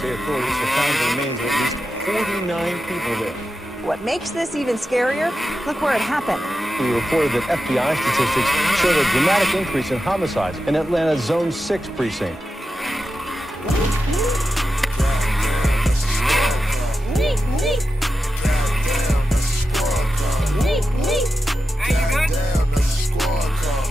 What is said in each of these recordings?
say authorities have found remains of at least 49 people there. What makes this even scarier? Look where it happened. We reported that FBI statistics showed a dramatic increase in homicides in Atlanta's Zone 6 precinct.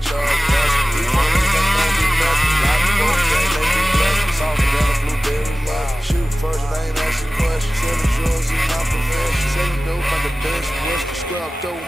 a. Shoot first, ain't asking questions. Is my profession. Dope the the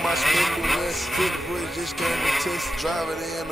my and west. The bridge, just can't be tested. In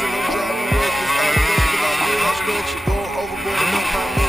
and I'm driving with. I'm thinking. Going overboard to make my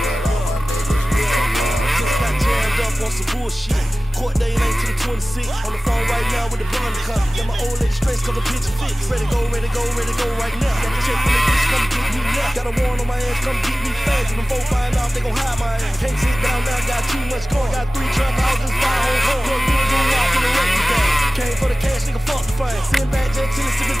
they gon' hide my ass. Can't sit down now, got too much going. Got three trap houses, five gon' rock in the today. Came for the cash, nigga, fuck the fame. Back, dirty shit. Keep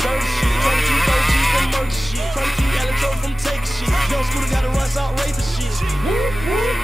from shit. Keep from taking shit. Young Scooter got a out raping shit. Whoop, whoop.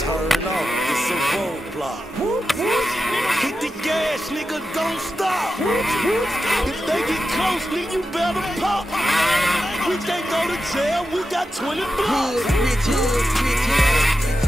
Turn off. it's a roadblock. Whoop, whoop. Hit the gas, nigga, don't stop. Whoop, whoop. If they get close, nigga, you better pop. Go to jail, we got 20 blocks. Hood, rich, hood, rich, hood.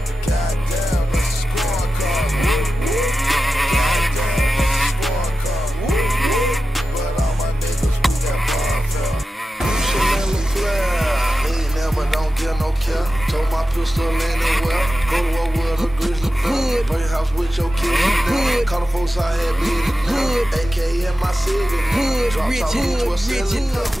give no care. Told my pistol ain't it well. Go to war with a grizzly bear. Bring house with your kids. Hood. Call the folks I had been in. Hood. AK in my city. Hood. Drop rich, hood, rich, hood,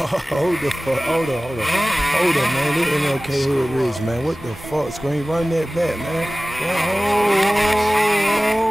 hold the fuck, hold on, hold on, hold on, man. This MLK Hood Ridge, man. What the fuck? Screen, run that back, man. Whoa, whoa, whoa.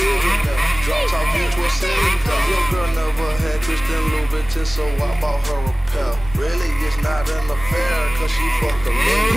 city, though. Drops off into a city. Your girl never had Christian Louboutin, so I bought her a pair. Really, it's not an affair, cause she fucked a little.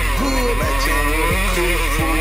Matching with a cool fool.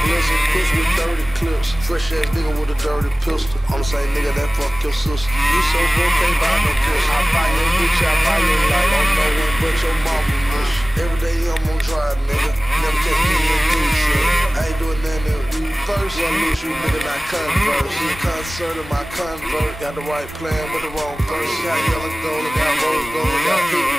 Got push with 30 clips. Fresh ass nigga with a dirty pistol. I'm the same nigga that fuck your sister. You so broke, can't buy no pussy. I buy your bitch, I buy your life. I'm no one but your mama wish. Every day I'm on drive, nigga. Never catch me in do shit. I ain't doing nothing to reverse. I lose you, nigga, not converse. You concert of my convert. Got the right plan with the wrong verse. Got yellow gold, got rose gold, got pink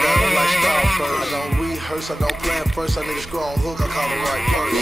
down like Starburst. I don't rehearse, I don't plan first. I need a screw on hook, I call the right person.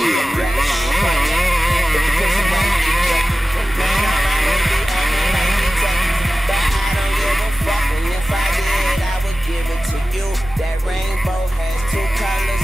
If I did, I would give it to you. That rainbow has two colors,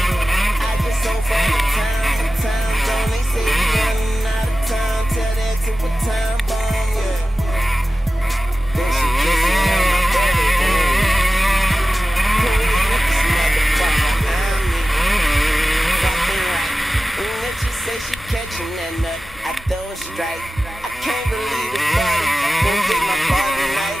catching nut, uh, I throw a strike. I can't believe it, buddy. Go get my ball tonight.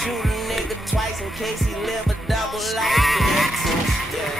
Shoot a nigga twice in case he live a double life.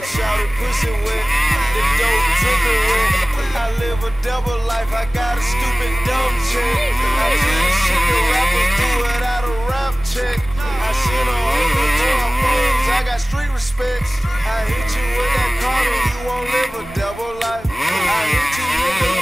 Shout it, pussy wet. The dope tipping wet. I live a double life. I got a stupid dumb chick. I do the shit that rappers do without a rap check. I seen a hundred to my friends. I got street respect. I hit you with that car you won't live a double life. I hit you nigga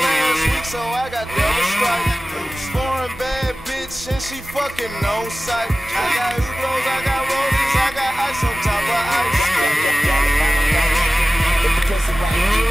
got double strike. Scoring bad bitch and she fucking no sight. I got Hublots, I got rollies, I got ice on top of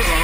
ice.